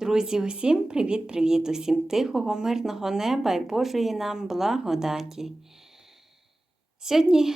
Друзі, усім привіт-привіт! Усім тихого, мирного неба і Божої нам благодаті. Сьогодні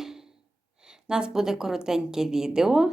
у нас буде коротеньке відео.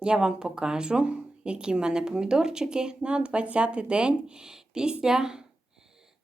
Я вам покажу, які в мене помідорчики на 20-й день після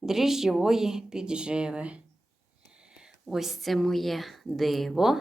дріжджової підживи. Ось це моє диво.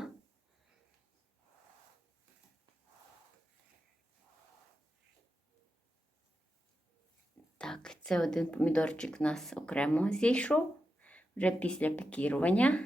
Так, це один помідорчик у нас окремо зійшов, вже після пікірування.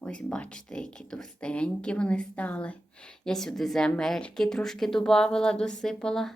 Ось бачите, які товстенькі вони стали. Я сюди земельки трошки додавала, досипала.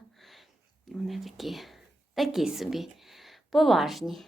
Вони такі, такі собі поважні,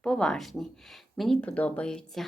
поважні. Мені подобаються.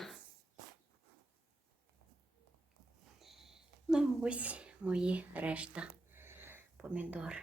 Ну, ось мої решта помідор.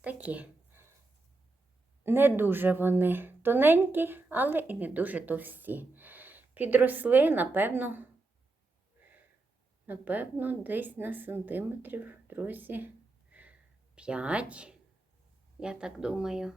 Такі. Не дуже вони тоненькі, але і не дуже товсті. Підросли, напевно, напевно, десь на сантиметрів, друзі, 5, я так думаю.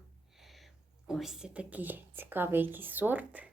Ось це такий цікавий якийсь сорт.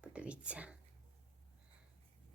Подивіться,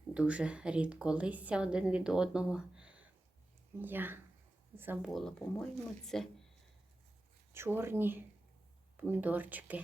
дуже рідко листя один від одного. Я забула, по-моєму, це чорні помідорчики.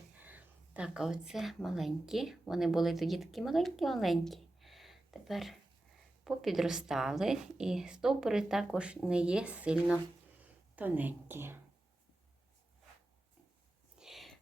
Так, а оце маленькі. Вони були тоді такі маленькі-маленькі. Тепер попідростали і стовбури також не є сильно тоненькі.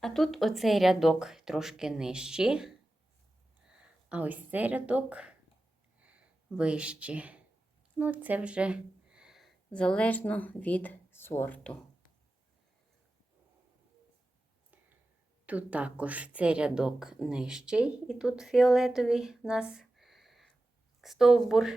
А тут оцей рядок трошки нижчий, а ось цей рядок вищий. Ну, це вже залежно від сорту. Тут також цей рядок нижчий, і тут фіолетовий у нас стовбур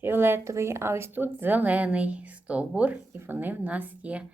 фіолетовий, а ось тут зелений стовбур, і вони в нас є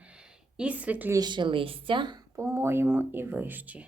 і світліше листя, по-моєму, і вище.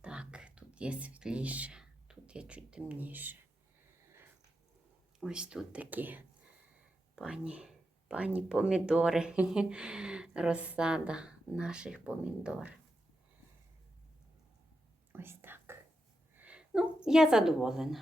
Так, тут є світліше, тут є чуть темніше. Ось тут такі пані, пані помідори, розсада наших помідор. Ось так. Ну, я задоволена.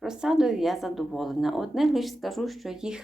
Розсадою я задоволена. Одне лише скажу, що їх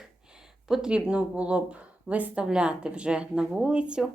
потрібно було б виставляти вже на вулицю,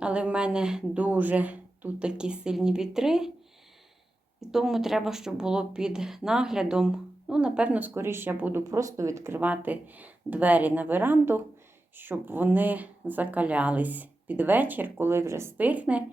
але в мене дуже тут такі сильні вітри, і тому треба, щоб було під наглядом. Ну, напевно, скоріше я буду просто відкривати двері на веранду, щоб вони закалялись під вечір, коли вже стихне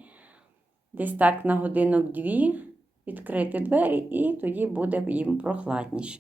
десь так на годинок-дві відкрити двері, і тоді буде їм прохладніше.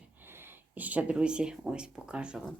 І ще, друзі, ось покажу вам.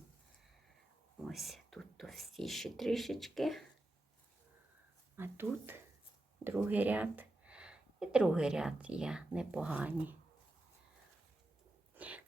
Ось тут товстіші трішечки. А тут другий ряд. І другий ряд є непогані.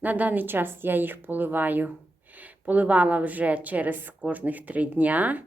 На даний час я їх поливаю. Поливала вже через кожних три дня.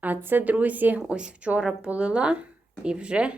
А це, друзі, ось вчора полила і вже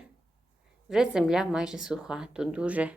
вже земля майже суха, тут дуже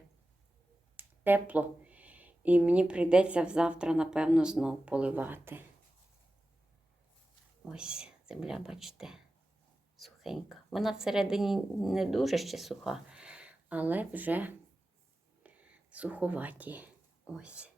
тепло. І мені прийдеться завтра, напевно, знов поливати. Ось земля, бачите, сухенька. Вона всередині не дуже ще суха, але вже суховаті. Ось.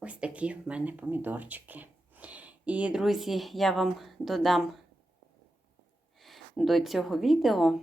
Ось такі в мене помідорчики. І, друзі, я вам додам до цього відео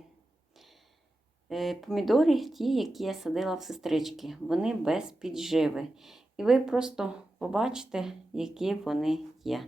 е, помідори, ті, які я садила в сестрички, вони без підживи. І ви просто побачите, які вони є.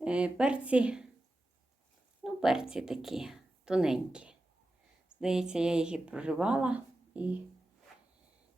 Е, перці, ну, перці такі тоненькі. Здається, я їх і проривала, і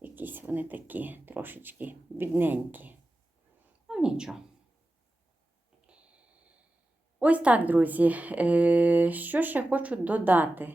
якісь вони такі трошечки бідненькі. Ну, нічого. Ось так, друзі. Е, що ще хочу додати?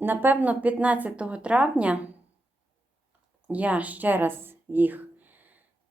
Напевно, 15 травня я ще раз їх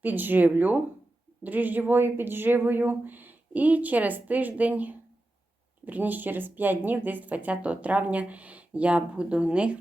підживлю дріжджовою підживою. І через тиждень, верніше через 5 днів, десь 20 травня, я буду них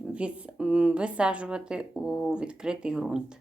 висаджувати у відкритий ґрунт.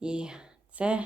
І це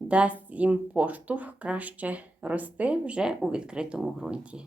дасть їм поштовх краще рости вже у відкритому ґрунті.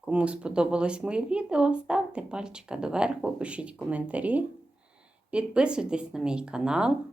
Кому сподобалось моє відео, ставте пальчика доверху, пишіть коментарі, підписуйтесь на мій канал.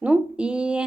Ну і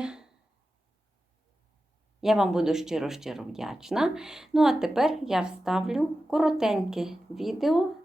я вам буду щиро-щиро вдячна. Ну, а тепер я вставлю коротеньке відео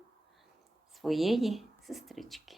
своєї сестрички.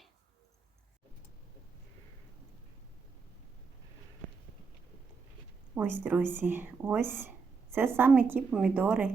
Ось, друзі, ось це саме ті помідори,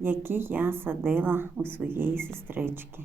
які я садила у своєї сестрички.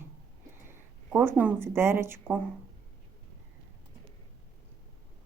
В кожному відеречку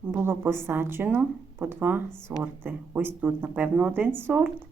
було посаджено по два сорти. Ось тут, напевно, один сорт.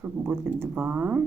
Тут буде два.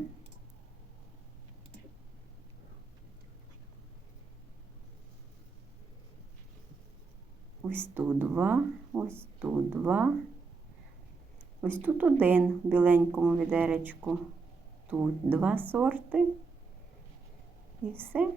Ось тут два, ось тут два. Ось тут один в біленькому відеречку. Тут два сорти. І все.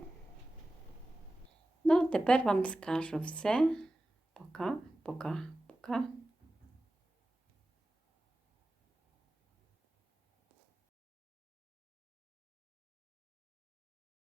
Ну, а тепер вам скажу все. Пока, пока, пока.